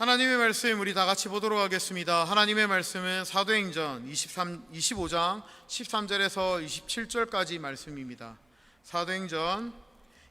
하나님의 말씀 우리 다 같이 보도록 하겠습니다. 하나님의 말씀은 사도행전 23, 25장 13절에서 27절까지 말씀입니다. 사도행전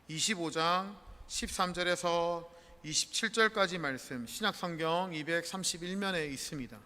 25장 13절에서 27절까지 말씀 신약 성경 231면에 있습니다.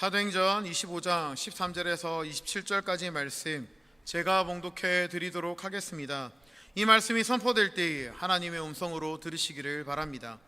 사도행전 25장 13절에서 27절까지의 말씀 제가 봉독해 드리도록 하겠습니다. 이 말씀이 선포될 때에 하나님의 음성으로 들으시기를 바랍니다.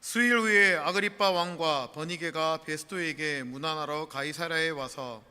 수일 후에 아그리빠 왕과 버니게가 베스도에게 문안하러 가이사라에 와서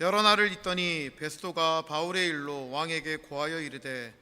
여러 날을 있더니 베스도가 바울의 일로 왕에게 고하여 이르되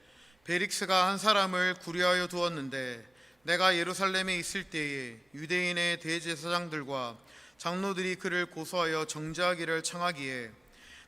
베릭스가 한 사람을 구려하여 두었는데 내가 예루살렘에 있을 때에 유대인의 대제사장들과 장로들이 그를 고소하여 정죄하기를 청하기에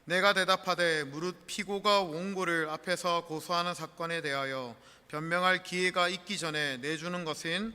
내가 대답하되 무릇 피고가 원고를 앞에서 고소하는 사건에 대하여 변명할 기회가 있기 전에 내주는 것은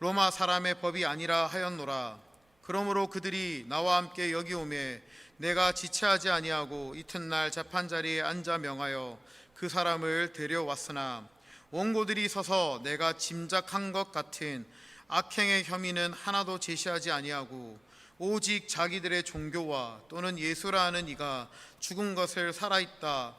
로마 사람의 법이 아니라 하였노라. 그러므로 그들이 나와 함께 여기 오매 내가 지체하지 아니하고 이튿날 재판 자리에 앉아 명하여 그 사람을 데려왔으나 원고들이 서서 내가 짐작한 것 같은 악행의 혐의는 하나도 제시하지 아니하고 오직 자기들의 종교와 또는 예수라는 이가 죽은 것을 살아있다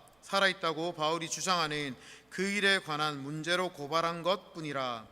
살아있다고 바울이 주장하는 그 일에 관한 문제로 고발한 것뿐이라.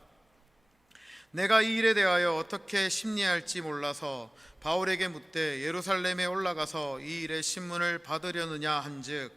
내가 이 일에 대하여 어떻게 심리할지 몰라서 바울에게 묻되 예루살렘에 올라가서 이 일의 신문을 받으려느냐 한즉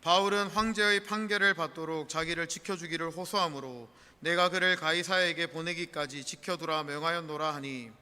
바울은 황제의 판결을 받도록 자기를 지켜주기를 호소하므로 내가 그를 가이사에게 보내기까지 지켜두라 명하였노라 하니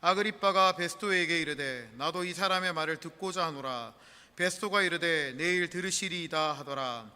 아그리빠가 베스토에게 이르되 나도 이 사람의 말을 듣고자 하노라. 베스토가 이르되 내일 들으시리이다 하더라.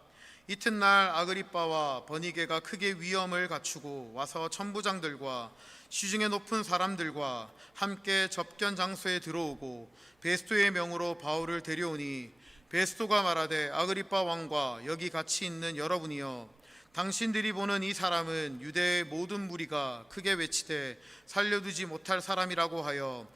이튿날 아그리빠와 버니게가 크게 위험을 갖추고 와서 천부장들과 시중에 높은 사람들과 함께 접견 장소에 들어오고 베스토의 명으로 바울을 데려오니 베스토가 말하되 아그리빠 왕과 여기 같이 있는 여러분이여 당신들이 보는 이 사람은 유대의 모든 무리가 크게 외치되 살려두지 못할 사람이라고 하여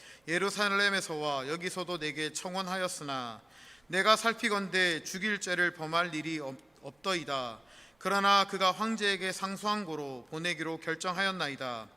예루살렘에서와 여기서도 내게 청원하였으나 내가 살피건대 죽일 죄를 범할 일이 없, 없더이다. 그러나 그가 황제에게 상소한 고로 보내기로 결정하였나이다.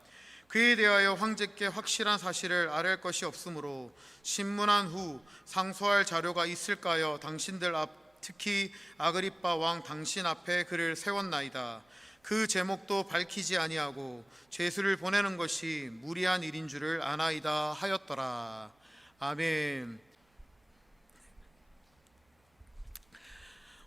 그에 대하여 황제께 확실한 사실을 아랠 것이 없으므로 신문한 후 상소할 자료가 있을까요? 당신들 앞 특히 아그리빠 왕 당신 앞에 그를 세웠나이다. 그 제목도 밝히지 아니하고 죄수를 보내는 것이 무리한 일인 줄을 아나이다 하였더라. 아멘.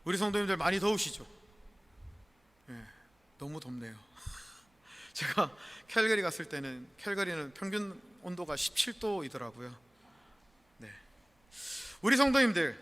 우리 성도님들 많이 더우시죠? 예, 너무 덥네요. 제가 캘거리 갔을 때는 캘거리는 평균 온도가 17도이더라고요. 네. 우리 성도님들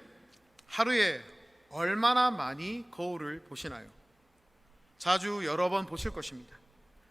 하루에 얼마나 많이 거울을 보시나요? 자주 여러 번 보실 것입니다.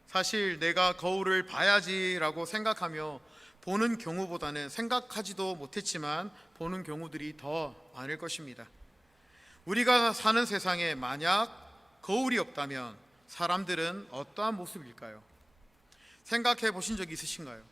사실 내가 거울을 봐야지라고 생각하며 보는 경우보다는 생각하지도 못했지만 보는 경우들이 더 많을 것입니다. 우리가 사는 세상에 만약 거울이 없다면 사람들은 어떠한 모습일까요? 생각해 보신 적 있으신가요?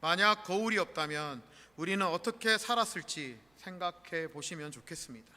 만약 거울이 없다면 우리는 어떻게 살았을지 생각해 보시면 좋겠습니다.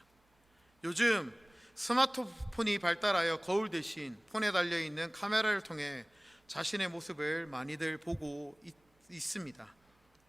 요즘 스마트폰이 발달하여 거울 대신 폰에 달려 있는 카메라를 통해 자신의 모습을 많이들 보고 있, 있습니다.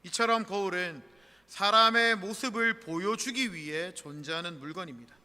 이처럼 거울은 사람의 모습을 보여주기 위해 존재하는 물건입니다.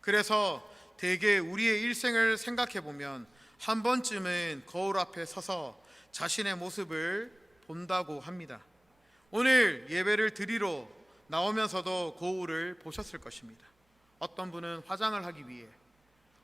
그래서 대개 우리의 일생을 생각해 보면 한 번쯤은 거울 앞에 서서 자신의 모습을 본다고 합니다. 오늘 예배를 드리러 나오면서도 거울을 보셨을 것입니다. 어떤 분은 화장을 하기 위해,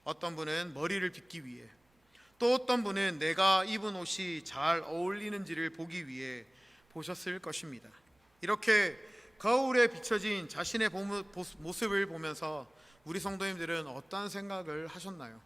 어떤 분은 머리를 빗기 위해, 또 어떤 분은 내가 입은 옷이 잘 어울리는지를 보기 위해 보셨을 것입니다. 이렇게 거울에 비춰진 자신의 모습을 보면서 우리 성도님들은 어떠한 생각을 하셨나요?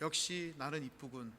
역시 나는 이쁘군.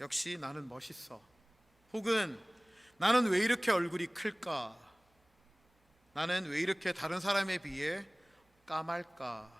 역시 나는 멋있어. 혹은 나는 왜 이렇게 얼굴이 클까? 나는 왜 이렇게 다른 사람에 비해 까말까?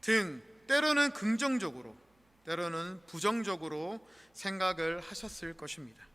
등 때로는 긍정적으로, 때로는 부정적으로 생각을 하셨을 것입니다.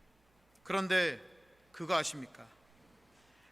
그런데 그거 아십니까?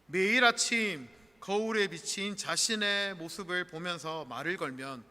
매일 아침 거울에 비친 자신의 모습을 보면서 말을 걸면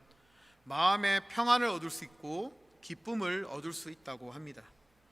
마음의 평안을 얻을 수 있고 기쁨을 얻을 수 있다고 합니다.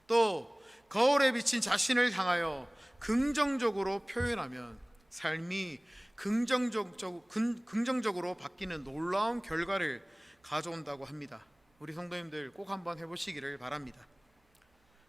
또 거울에 비친 자신을 향하여 긍정적으로 표현하면 삶이 긍정적, 긍- 긍정적으로 바뀌는 놀라운 결과를 가져온다고 합니다. 우리 성도님들 꼭 한번 해보시기를 바랍니다.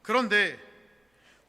그런데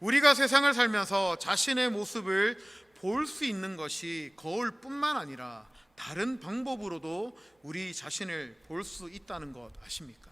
우리가 세상을 살면서 자신의 모습을 볼 수 있는 것이 거울뿐만 아니라 다른 방법으로도 우리 자신을 볼 수 있다는 것 아십니까?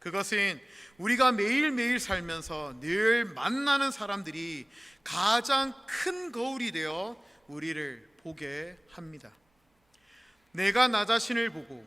그것은 우리가 매일매일 살면서 늘 만나는 사람들이 가장 큰 거울이 되어 우리를 보게 합니다. 내가 나 자신을 보고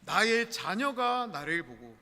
나의 자녀가 나를 보고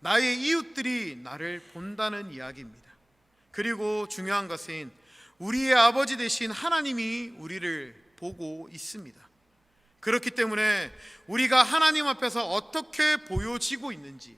나의 이웃들이 나를 본다는 이야기입니다. 그리고 중요한 것은 우리의 아버지 되신 하나님이 우리를 보고 있습니다. 그렇기 때문에 우리가 하나님 앞에서 어떻게 보여지고 있는지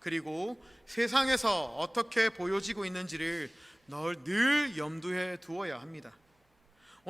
그리고 세상에서 어떻게 보여지고 있는지를 늘, 늘 염두에 두어야 합니다.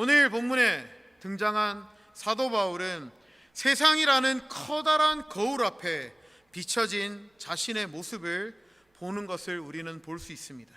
오늘 본문에 등장한 사도 바울은 세상이라는 커다란 거울 앞에 비춰진 자신의 모습을 보는 것을 우리는 볼 수 있습니다.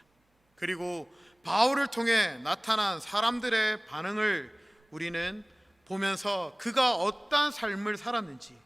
그리고 바울을 통해 나타난 사람들의 반응을 우리는 보면서 그가 어떠한 삶을 살았는지,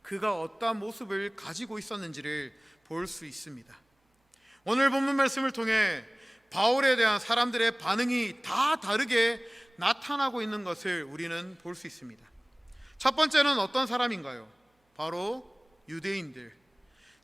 그가 어떠한 모습을 가지고 있었는지를 볼 수 있습니다. 오늘 본문 말씀을 통해 바울에 대한 사람들의 반응이 다 다르게 나타나고 있는 것을 우리는 볼 수 있습니다. 첫 번째는 어떤 사람인가요? 바로 유대인들.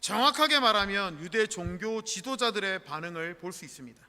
정확하게 말하면 유대 종교 지도자들의 반응을 볼 수 있습니다.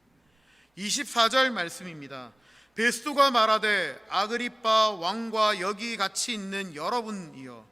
24절 말씀입니다. 베스도가 말하되 아그리빠 왕과 여기 같이 있는 여러분이여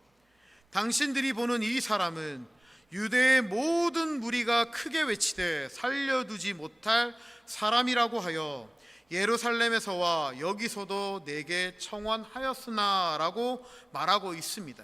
당신들이 보는 이 사람은 유대의 모든 무리가 크게 외치되 살려두지 못할 사람이라고 하여 예루살렘에서와 여기서도 내게 청원하였으나라고 말하고 있습니다.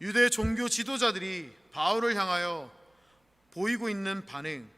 유대 종교 지도자들이 바울을 향하여 보이고 있는 반응,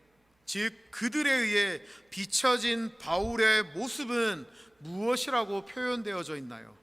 즉 그들에 의해 비춰진 바울의 모습은 무엇이라고 표현되어져 있나요?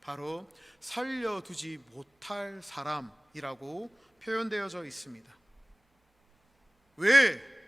바로 살려두지 못할 사람이라고 표현되어져 있습니다. 왜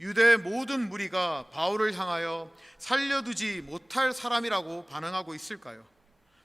유대 모든 무리가 바울을 향하여 살려두지 못할 사람이라고 반응하고 있을까요?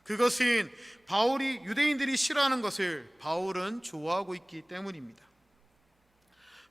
그것은 바울이 유대인들이 싫어하는 것을 바울은 좋아하고 있기 때문입니다.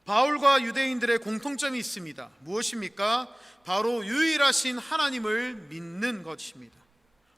바울과 유대인들의 공통점이 있습니다. 무엇입니까? 바로 유일하신 하나님을 믿는 것입니다.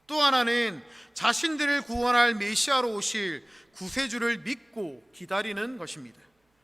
또 하나는 자신들을 구원할 메시아로 오실 구세주를 믿고 기다리는 것입니다.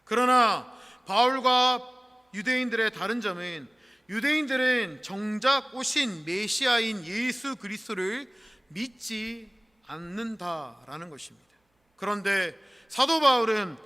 그러나 바울과 유대인들의 다른 점은 유대인들은 정작 오신 메시아인 예수 그리스도를 믿지 않는다라는 것입니다. 그런데 사도 바울은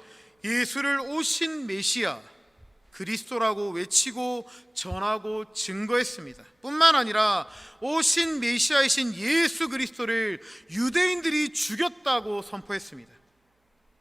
예수를 오신 메시아 그리스도라고 외치고 전하고 증거했습니다. 뿐만 아니라 오신 메시아이신 예수 그리스도를 유대인들이 죽였다고 선포했습니다.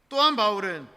또한 바울은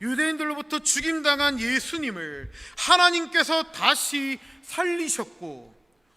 유대인들로부터 죽임당한 예수님을 하나님께서 다시 살리셨고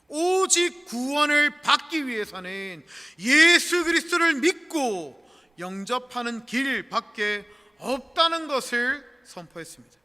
오직 구원을 받기 위해서는 예수 그리스도를 믿고 영접하는 길밖에 없다는 것을 선포했습니다.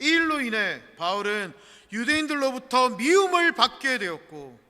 이 일로 인해 바울은 유대인들로부터 미움을 받게 되었고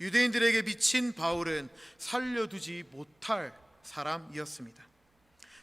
유대인들에게 미친 바울은 살려두지 못할 사람이었습니다.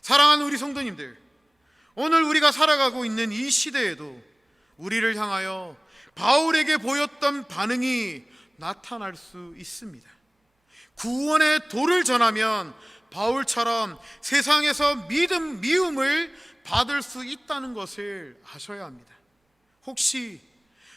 사랑하는 우리 성도님들, 오늘 우리가 살아가고 있는 이 시대에도 우리를 향하여 바울에게 보였던 반응이 나타날 수 있습니다. 구원의 도를 전하면 바울처럼 세상에서 믿음 미움을 받을 수 있다는 것을 아셔야 합니다. 혹시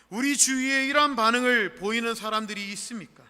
우리 주위에 이러한 반응을 보이는 사람들이 있습니까?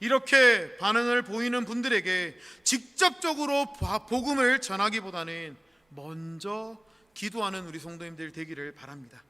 이렇게 반응을 보이는 분들에게 직접적으로 복음을 전하기보다는 먼저 기도하는 우리 성도님들 되기를 바랍니다.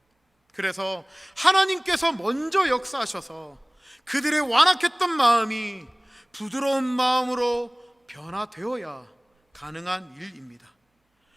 그래서 하나님께서 먼저 역사하셔서 그들의 완악했던 마음이 부드러운 마음으로 변화되어야 가능한 일입니다.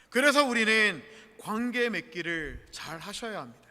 그래서 우리는 관계 맺기를 잘 하셔야 합니다.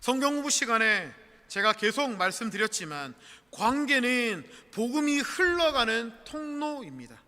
성경 공부 시간에 제가 계속 말씀드렸지만 관계는 복음이 흘러가는 통로입니다.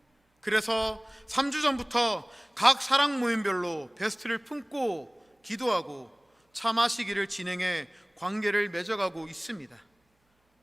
그래서 3주 전부터 각 사랑 모임별로 베스트를 품고 기도하고 차 마시기를 진행해 관계를 맺어가고 있습니다.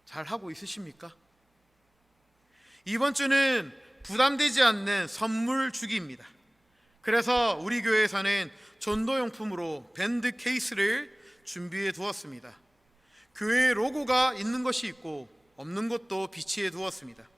잘 하고 있으십니까? 이번 주는 부담되지 않는 선물 주기입니다. 그래서 우리 교회에서는 전도용품으로 밴드 케이스를 준비해 두었습니다. 교회 로고가 있는 것이 있고 없는 것도 비치해 두었습니다.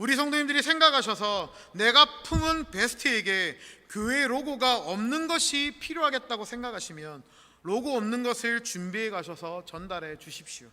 우리 성도님들이 생각하셔서 내가 품은 베스트에게 교회 로고가 없는 것이 필요하겠다고 생각하시면 로고 없는 것을 준비해 가셔서 전달해 주십시오.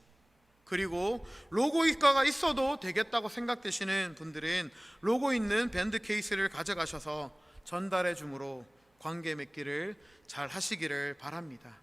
그리고 로고 이가가 있어도 되겠다고 생각되시는 분들은 로고 있는 밴드 케이스를 가져가셔서 전달해 주므로 관계 맺기를 잘 하시기를 바랍니다.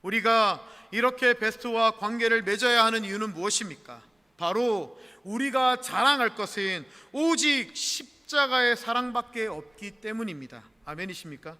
우리가 이렇게 베스트와 관계를 맺어야 하는 이유는 무엇입니까? 바로 우리가 자랑할 것은 오직 십자가의 사랑밖에 없기 때문입니다. 아멘이십니까?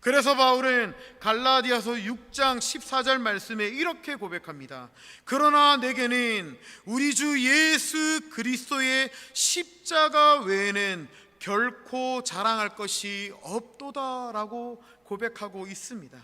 그래서 바울은 갈라디아서 6장 14절 말씀에 이렇게 고백합니다. 그러나 내게는 우리 주 예수 그리스도의 십자가 외에는 결코 자랑할 것이 없도다라고 고백하고 있습니다.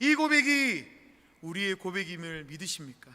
이 고백이 우리의 고백임을 믿으십니까?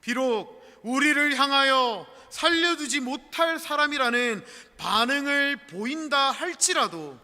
비록 우리를 향하여 살려두지 못할 사람이라는 반응을 보인다 할지라도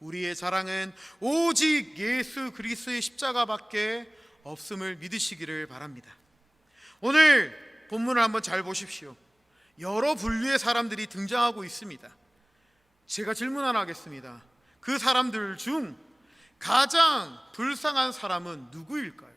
우리의 자랑은 오직 예수 그리스도의 십자가밖에 없음을 믿으시기를 바랍니다. 오늘 본문을 한번 잘 보십시오. 여러 분류의 사람들이 등장하고 있습니다. 제가 질문 하나 하겠습니다. 그 사람들 중 가장 불쌍한 사람은 누구일까요?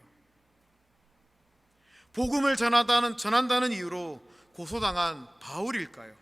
복음을 전하다는, 전한다는 이유로 고소당한 바울일까요?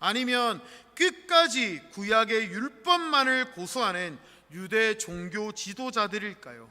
아니면 끝까지 구약의 율법만을 고수하는 유대 종교 지도자들일까요?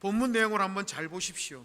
본문 내용을 한번 잘 보십시오.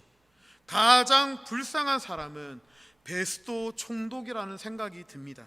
가장 불쌍한 사람은 베스도 총독이라는 생각이 듭니다.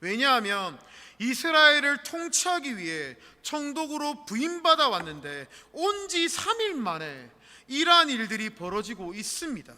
왜냐하면 이스라엘을 통치하기 위해 총독으로 부임받아 왔는데 온 지 3일 만에 이러한 일들이 벌어지고 있습니다.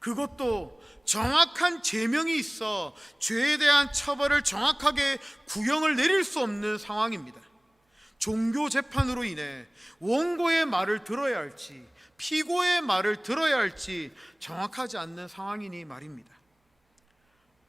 그것도 정확한 제명이 있어 죄에 대한 처벌을 정확하게 구형을 내릴 수 없는 상황입니다. 종교 재판으로 인해 원고의 말을 들어야 할지 피고의 말을 들어야 할지 정확하지 않는 상황이니 말입니다.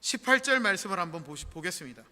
18절 말씀을 한번 보겠습니다.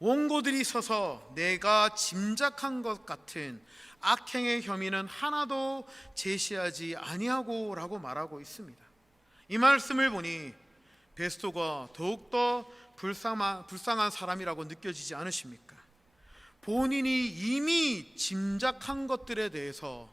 원고들이 서서 내가 짐작한 것 같은 악행의 혐의는 하나도 제시하지 아니하고라고 말하고 있습니다. 이 말씀을 보니 베스토가 더욱더 불쌍한, 불쌍한 사람이라고 느껴지지 않으십니까? 본인이 이미 짐작한 것들에 대해서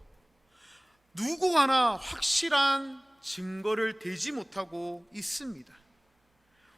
누구 하나 확실한 증거를 대지 못하고 있습니다.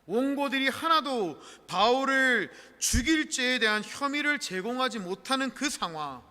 원고들이 하나도 바울을 죽일 죄에 대한 혐의를 제공하지 못하는 그 상황,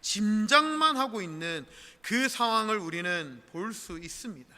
짐작만 하고 있는 그 상황을 우리는 볼 수 있습니다.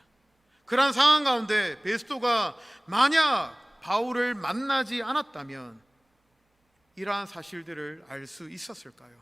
그러한 상황 가운데 베스토가 만약 바울을 만나지 않았다면 이러한 사실들을 알 수 있었을까요?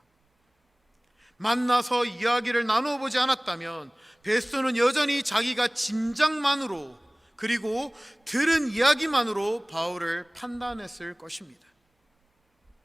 만나서 이야기를 나누어 보지 않았다면 베스토는 여전히 자기가 짐작만으로 그리고 들은 이야기만으로 바울을 판단했을 것입니다.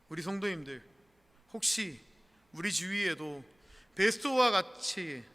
우리 성도님들 혹시 우리 주위에도 베스토와 같이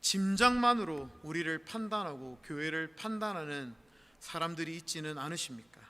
짐작만으로 우리를 판단하고 교회를 판단하는 사람들이 있지는 않으십니까?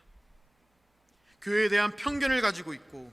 교회에 대한 편견을 가지고 있고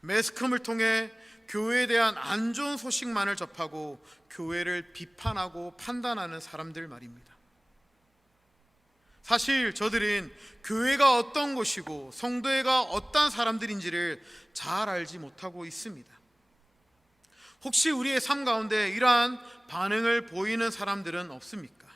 매스컴을 통해 교회에 대한 안 좋은 소식만을 접하고 교회를 비판하고 판단하는 사람들 말입니다. 사실 저들은 교회가 어떤 곳이고 성도회가 어떤 사람들인지를 잘 알지 못하고 있습니다. 혹시 우리의 삶 가운데 이러한 반응을 보이는 사람들은 없습니까?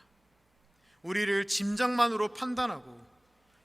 우리를 짐작만으로 판단하고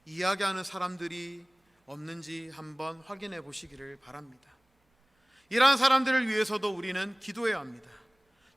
이야기하는 사람들이 없는지 한번 확인해 보시기를 바랍니다. 이러한 사람들을 위해서도 우리는 기도해야 합니다.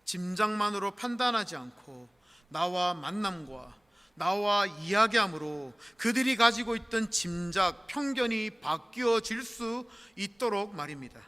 짐작만으로 판단하지 않고 나와 만남과 나와 이야기함으로 그들이 가지고 있던 짐작, 편견이 바뀌어질 수 있도록 말입니다.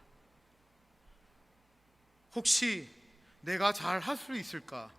혹시 내가 잘 할 수 있을까?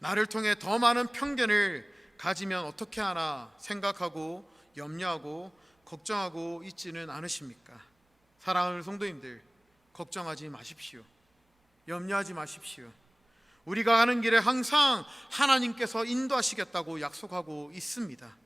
나를 통해 더 많은 편견을 가지면 어떻게 하나 생각하고 염려하고 걱정하고 있지는 않으십니까? 사랑하는 성도님들, 걱정하지 마십시오. 염려하지 마십시오. 우리가 가는 길에 항상 하나님께서 인도하시겠다고 약속하고 있습니다.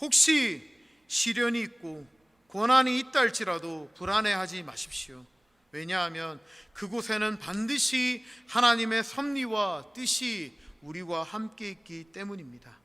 혹시 시련이 있고 고난이 있다 할지라도 불안해하지 마십시오. 왜냐하면 그곳에는 반드시 하나님의 섭리와 뜻이 우리와 함께 있기 때문입니다.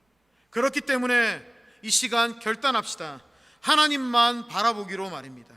그렇기 때문에 이 시간 결단합시다. 하나님만 바라보기로 말입니다.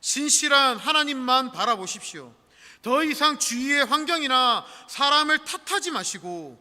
신실한 하나님만 바라보십시오. 더 이상 주위의 환경이나 사람을 탓하지 마시고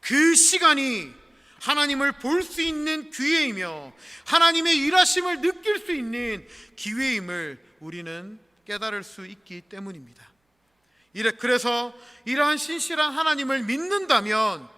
그 시간이 하나님을 볼 수 있는 기회이며 하나님의 일하심을 느낄 수 있는 기회임을 우리는 깨달을 수 있기 때문입니다. 이래 그래서 이러한 신실한 하나님을 믿는다면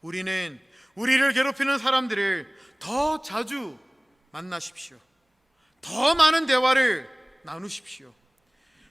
우리는 우리를 괴롭히는 사람들을 더 자주 만나십시오. 더 많은 대화를 나누십시오.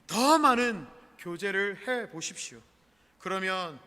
더 많은 교제를 해 보십시오. 그러면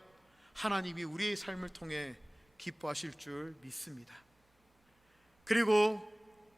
하나님이 우리의 삶을 통해 기뻐하실 줄 믿습니다. 그리고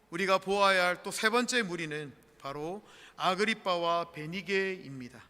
우리가 보아야 할 또 세 번째 무리는 바로 아그리빠와 베니게입니다.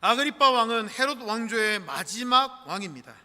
아그리빠 왕은 헤롯 왕조의 마지막 왕입니다.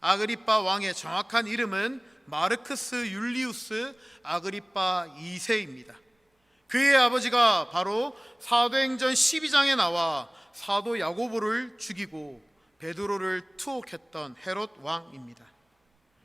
아그리빠 왕의 정확한 이름은 마르크스 율리우스 아그리빠 2세입니다. 그의 아버지가 바로 사도행전 12장에 나와 사도 야고보를 죽이고 베드로를 투옥했던 헤롯 왕입니다.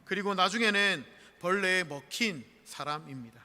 그리고 나중에는 벌레에 먹힌 사람입니다.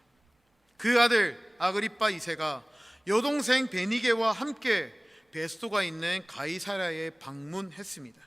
그 아들 아그리빠 2세가 여동생 베니게와 함께 베스토가 있는 가이사라에 방문했습니다.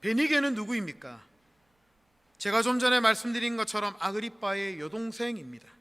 베니게는 누구입니까? 제가 좀 전에 말씀드린 것처럼 아그리빠의 여동생입니다.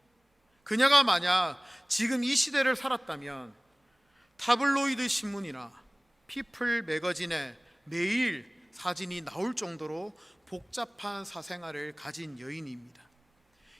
그녀가 만약 지금 이 시대를 살았다면 타블로이드 신문이나 피플 매거진에 매일 사진이 나올 정도로 복잡한 사생활을 가진 여인입니다.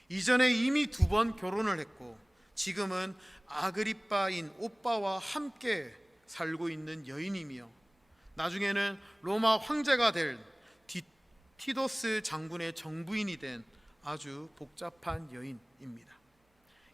이전에 이미 두 번 결혼을 했고 지금은 아그리빠인 오빠와 함께 살고 있는 여인이며 나중에는 로마 황제가 될 디, 티도스 장군의 정부인이 된 아주 복잡한 여인입니다.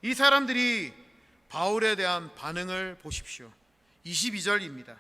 이 사람들이 바울에 대한 반응을 보십시오. 22절입니다.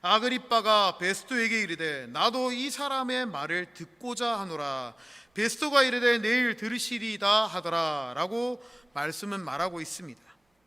아그리빠가 베스토에게 이르되 나도 이 사람의 말을 듣고자 하노라 베스토가 이르되 내일 들으시리다 하더라라고 말씀은 말하고 있습니다.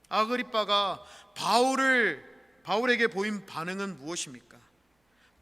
아그리빠가 바울을 바울에게 보인 반응은 무엇입니까?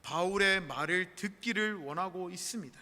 바울의 말을 듣기를 원하고 있습니다.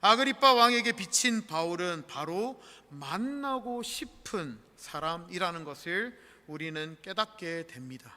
아그리빠 왕에게 비친 바울은 바로 만나고 싶은 사람이라는 것을 우리는 깨닫게 됩니다.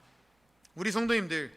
우리 성도님들,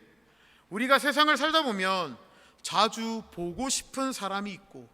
우리가 세상을 살다 보면 자주 보고 싶은 사람이 있고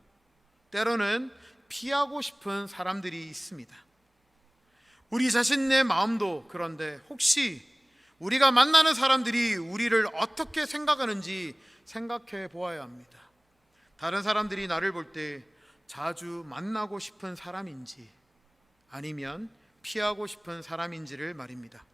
때로는 피하고 싶은 사람들이 있습니다. 우리 자신의 마음도 그런데 혹시 우리가 만나는 사람들이 우리를 어떻게 생각하는지 생각해 보아야 합니다. 다른 사람들이 나를 볼 때 자주 만나고 싶은 사람인지 아니면 피하고 싶은 사람인지를 말입니다.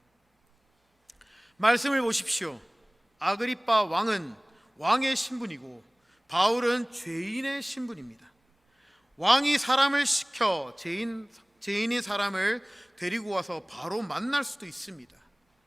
말씀을 보십시오. 아그리빠 왕은 왕의 신분이고 바울은 죄인의 신분입니다. 왕이 사람을 시켜 죄인 죄인이 사람을 데리고 와서 바로 만날 수도 있습니다.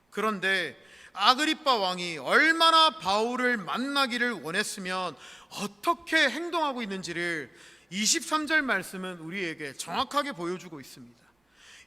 그런데 아그리빠 왕이 얼마나 바울을 만나기를 원했으면 어떻게 행동하고 있는지를 23절 말씀은 우리에게 정확하게 보여주고 있습니다.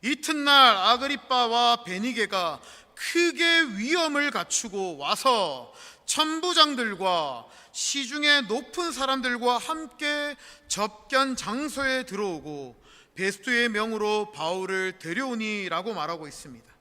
이튿날 아그리빠와 베니게가 크게 위험을 갖추고 와서 천부장들과 시중에 높은 사람들과 함께 접견 장소에 들어오고 베스토의 명으로 바울을 데려오니라고 말하고 있습니다.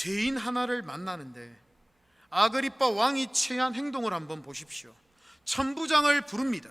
죄인 하나를 만나는데 아그리빠 왕이 취한 행동을 한번 보십시오. 천부장을 부릅니다.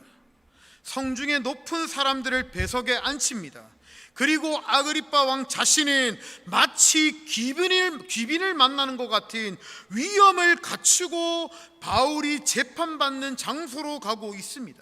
성중에 높은 사람들을 배석에 앉힙니다. 그리고 아그리빠 왕 자신은 마치 귀빈을, 귀빈을 만나는 것 같은 위험을 갖추고 바울이 재판받는 장소로 가고 있습니다.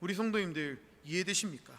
우리 성도님들 이해되십니까?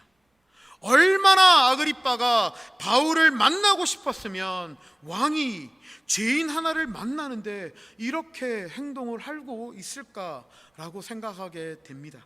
얼마나 아그리빠가 바울을 만나고 싶었으면 왕이 죄인 하나를 만나는데 이렇게 행동을 하고 있을까라고 생각하게 됩니다.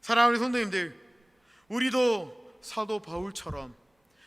사랑하는 성도님들, 우리도 사도 바울처럼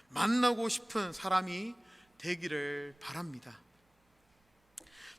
만나고 싶은 사람이 되기를 바랍니다.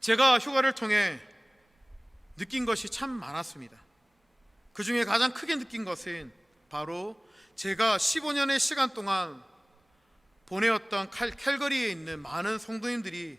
제가 휴가를 통해 느낀 것이 참 많았습니다. 그 중에 가장 크게 느낀 것은 바로 제가 15년의 시간 동안 보내었던 칼, 캘거리에 있는 많은 성도님들이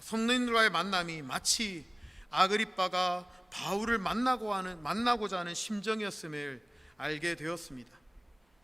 성도님들과의 만남이 마치 아그리빠가 바울을 만나고 하는 만나고자 하는 심정이었음을 알게 되었습니다.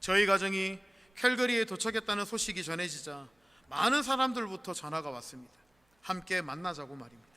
저희 가정이 캘거리에 도착했다는 소식이 전해지자 많은 사람들부터 전화가 왔습니다. 함께 만나자고 말입니다.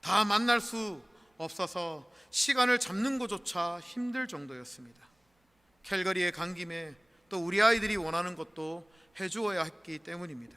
다 만날 수 없어서 시간을 잡는 것조차 힘들 정도였습니다. 캘거리에 간 김에 또 우리 아이들이 원하는 것도 해주어야 했기 때문입니다.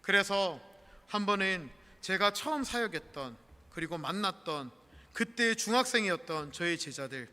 그래서 한 번은 제가 처음 사역했던 그리고 만났던 그때 중학생이었던 저희 제자들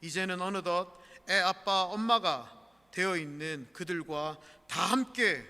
이제는 어느덧 애 아빠 엄마가 되어 있는 그들과 다 함께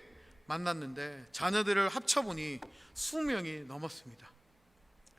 만났는데 자녀들을 합쳐보니 수명이 넘었습니다.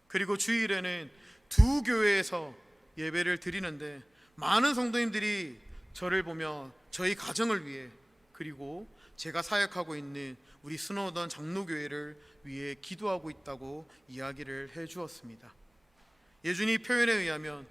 그리고 주일에는 두 교회에서 예배를 드리는데 많은 성도님들이 저를 보며 저희 가정을 위해 그리고 제가 사역하고 있는 우리 스노던 장로교회를 위해 기도하고 있다고 이야기를 해 주었습니다. 예준이 표현에 의하면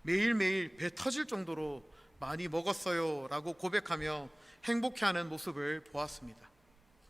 매일매일 배 터질 정도로 많이 먹었어요 라고 고백하며 행복해하는 모습을 보았습니다.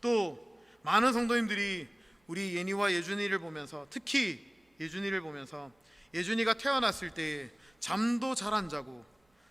또 많은 성도님들이 우리 예니와 예준이를 보면서 특히 예준이를 보면서 예준이가 태어났을 때 잠도 잘 안 자고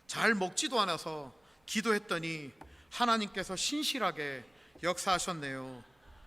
잘 먹지도 않아서 기도했더니 하나님께서 신실하게 역사하셨네요.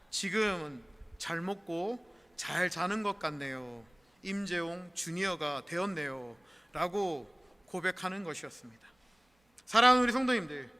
지금은 잘 먹고 잘 자는 것 같네요. 임재용 주니어가 되었네요. 라고 고백하는 것이었습니다. 사랑하는 우리 성도님들,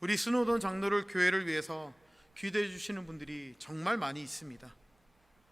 우리 스노돈 장로를 교회를 위해서 기도해 주시는 분들이 정말 많이 있습니다.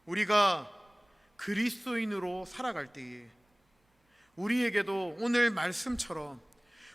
우리가 그리스도인으로 살아갈 때에 우리에게도 오늘 말씀처럼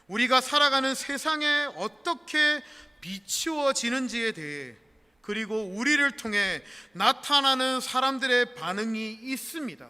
우리가 살아가는 세상에 어떻게 비추어지는지에 대해 그리고 우리를 통해 나타나는 사람들의 반응이 있습니다.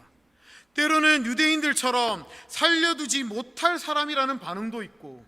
때로는 유대인들처럼 살려두지 못할 사람이라는 반응도 있고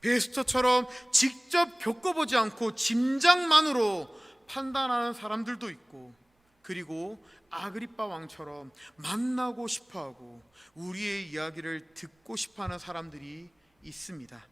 베스터처럼 직접 겪어보지 않고 짐작만으로 판단하는 사람들도 있고 그리고 아그리빠 왕처럼 만나고 싶어하고 우리의 이야기를 듣고 싶어하는 사람들이 있습니다.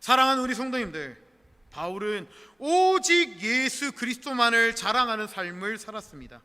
사랑하는 우리 성도님들, 바울은 오직 예수 그리스도만을 자랑하는 삶을 살았습니다.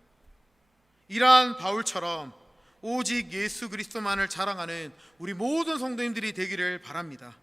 이러한 바울처럼 오직 예수 그리스도만을 자랑하는 우리 모든 성도님들이 되기를 바랍니다.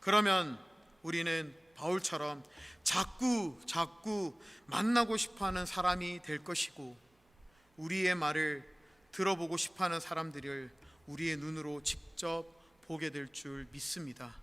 그러면 우리는 바울처럼 자꾸 자꾸 만나고 싶어하는 사람이 될 것이고 우리의 말을 들어보고 싶어하는 사람들을 우리의 눈으로 직접 보게 될 줄 믿습니다.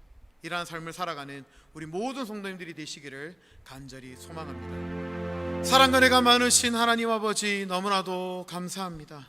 이러한 삶을 살아가는 우리 모든 성도님들이 되시기를 간절히 소망합니다. 사랑과 내가 많으신 하나님 아버지 너무나도 감사합니다.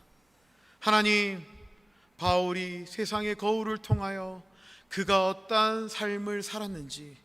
하나님 바울이 세상의 거울을 통하여 그가 어떠한 삶을 살았는지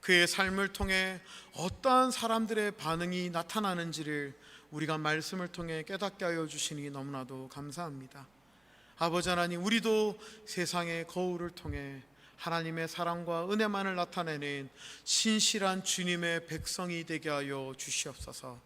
그의 삶을 통해 어떠한 사람들의 반응이 나타나는지를 우리가 말씀을 통해 깨닫게 하여 주시니 너무나도 감사합니다. 아버지 하나님, 우리도 세상의 거울을 통해 하나님의 사랑과 은혜만을 나타내는 신실한 주님의 백성이 되게 하여 주시옵소서.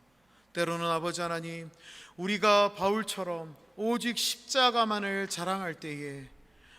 때로는 아버지 하나님, 우리가 바울처럼 오직 십자가만을 자랑할 때에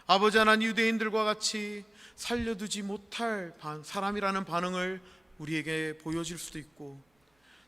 아버지 하나님 유대인들과 같이 살려두지 못할 사람이라는 반응을 우리에게 보여질 수도 있고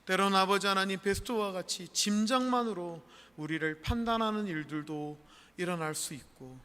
때로는 아버지 하나님 베스토와 같이 짐작만으로 우리를 판단하는 일들도 일어날 수 있고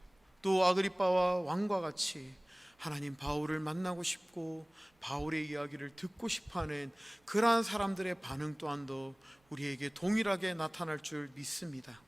또 아그리빠와 왕과 같이 하나님 바울을 만나고 싶고 바울의 이야기를 듣고 싶어하는 그러한 사람들의 반응 또한도 우리에게 동일하게 나타날 줄 믿습니다.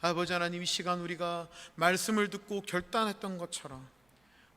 아버지 하나님 이 시간 우리가 말씀을 듣고 결단했던 것처럼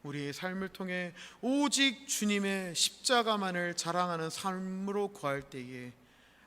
우리의 삶을 통해 오직 주님의 십자가만을 자랑하는 삶으로 거할 때에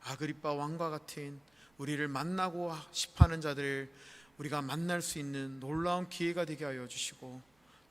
아그리빠 왕과 같은 우리를 만나고 싶어하는 자들을 우리가 만날 수 있는 놀라운 기회가 되게 하여 주시고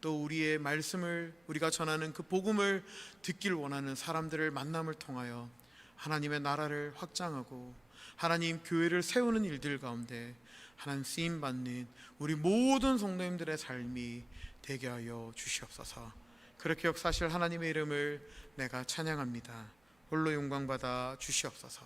또 우리의 말씀을 우리가 전하는 그 복음을 듣길 원하는 사람들을 만남을 통하여 하나님의 나라를 확장하고 하나님 교회를 세우는 일들 가운데 하나님 쓰임 받는 우리 모든 성도님들의 삶이 되게 하여 주시옵소서. 그렇게 역사실 하나님의 이름을 내가 찬양합니다. 홀로 영광 받아 주시옵소서.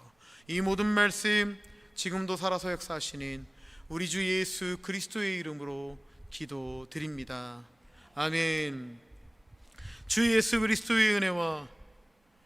이 모든 말씀 지금도 살아서 역사하시는 우리 주 예수 그리스도의 이름으로 기도드립니다. 아멘. 주 예수 그리스도의 은혜와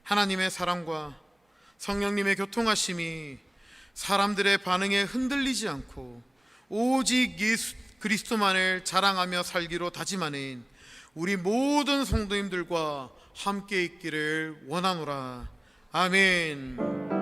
하나님의 사랑과 성령님의 교통하심이 사람들의 반응에 흔들리지 않고 오직 예수 그리스도만을 자랑하며 살기로 다짐하는 우리 모든 성도님들과 함께 있기를 원하노라. 아멘.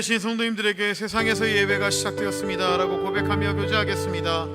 계신 성도님들에게 세상에서의 예배가 시작되었습니다라고 고백하며 교제하겠습니다.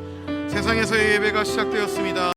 세상에서의 예배가 시작되었습니다